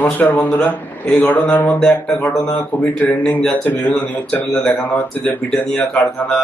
নমস্কার বন্ধুরা। এই ঘটনার মধ্যে একটা ঘটনা খুবই ট্রেন্ডিং যাচ্ছে, বিভিন্ন নিউজ চ্যানেলে দেখানো হচ্ছে যে ব্রিটানিয়া কারখানা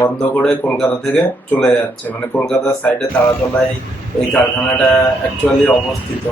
বন্ধ করে কলকাতা থেকে চলে যাচ্ছে। মানে কলকাতার সাইডে তারাতলায় এই কারখানাটা অ্যাকচুয়ালি অবস্থিত।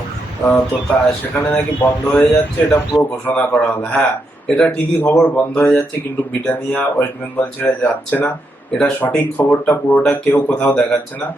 তো তা, সেখানে নাকি বন্ধ হয়ে যাচ্ছে, এটা পুরো ঘোষণা করা হলো। হ্যাঁ এটা ঠিকই খবর, বন্ধ হয়ে যাচ্ছে, কিন্তু ব্রিটানিয়া, ওয়েস্ট বেঙ্গল ছেড়ে যাচ্ছে না। এটা সঠিক খবরটা পুরোটা কেউ কোথাও দেখাচ্ছে না।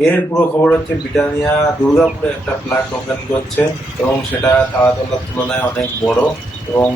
এর পুরো খবর হচ্ছে ব্রিটানিয়া দুর্গাপুরে একটা প্ল্যান্ট ওপেন করছে এবং সেটা তারাতলার তুলনায় অনেক বড় এবং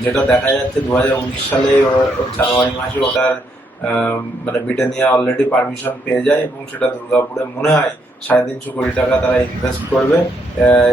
যেটা দেখা যাচ্ছে দু হাজার উনিশ সালে জানুয়ারি মাসে ওটার মানে ব্রিটানিয়া অলরেডি পারমিশন পেয়ে যায় এবং সেটা দুর্গাপুরে মনে হয় সাড়ে তিনশো কোটি টাকা তারা ইনভেস্ট করবে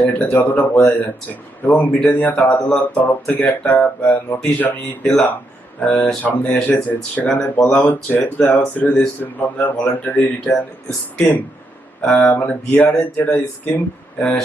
এটা যতটা বোঝা যাচ্ছে। এবং ব্রিটানিয়া তারাতলার তরফ থেকে একটা নোটিশ আমি পেলাম সামনে এসেছে। সেখানে বলা হচ্ছে ভলেন্টারি রিটার্ন স্কিম মানে ভিআর এর যেটা স্কিম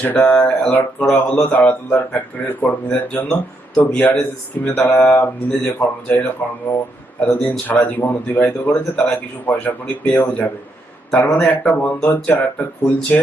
সেটা অ্যালার্ট করা হলো তারাতলার ফ্যাক্টরির কর্মীদের জন্য। তো ভিআরএস স্কিমে তারা মিলে যে কর্মচারীরা কর্ম এতদিন সারা জীবন অতিবাহিত করেছে, তারা কিছু পয়সা করি পেয়েও যাবে। তার মানে একটা বন্ধ হচ্ছে আর একটা খুলছে।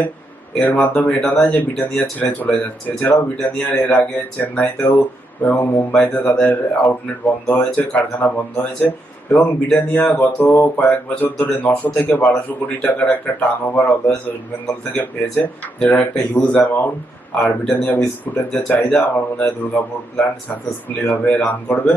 এর মাধ্যমে এটা নয় যে ব্রিটানিয়া ছেড়ে চলে যাচ্ছে। এছাড়াও ব্রিটানিয়ার এর আগে চেন্নাইতেও এবং মুম্বাইতে তাদের আউটলেট বন্ধ হয়েছে, কারখানা বন্ধ হয়েছে এবং ব্রিটানিয়া গত কয়েক বছর ধরে নশো থেকে বারোশো কোটি টাকার একটা turn over always West Bengal থেকে পেয়েছে যেটা একটা হিউজ অ্যামাউন্ট আর ব্রিটানিয়া বিস্কুটের যে চাহিদা, আমার মনে হয় দুর্গাপুর প্ল্যান্ট সাকসেসফুলি ভাবে রান করবে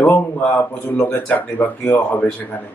এবং প্রচুর লোকের চাকরি বাকরিও হবে সেখানে।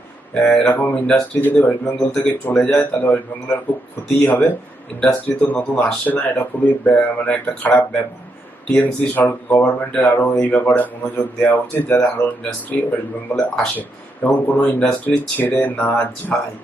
এরকম ইন্ডাস্ট্রি যদি ওয়েস্ট বেঙ্গল থেকে চলে যায়, তাহলে ওয়েস্ট বেঙ্গলের খুব ক্ষতিই হবে। ইন্ডাস্ট্রি তো নতুন আসছে না, এটা খুবই মানে একটা খারাপ ব্যাপার। টিএমসি সরকার গভর্নমেন্টের আরও এই ব্যাপারে মনোযোগ দেওয়া উচিত যাতে আরও ইন্ডাস্ট্রি ওয়েস্ট বেঙ্গলে আসে এবং কোনো ইন্ডাস্ট্রি ছেড়ে না যায়।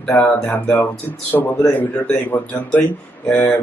এটা ধ্যান দেওয়া উচিত। সো বন্ধুরা, এই ভিডিওটা এই পর্যন্তই।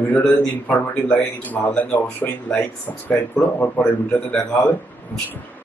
ভিডিওটা যদি ইনফরমেটিভ লাগে, কিছু ভালো লাগে, অবশ্যই লাইক সাবস্ক্রাইব করো। আমার পরের ভিডিওতে দেখা হবে। নমস্কার।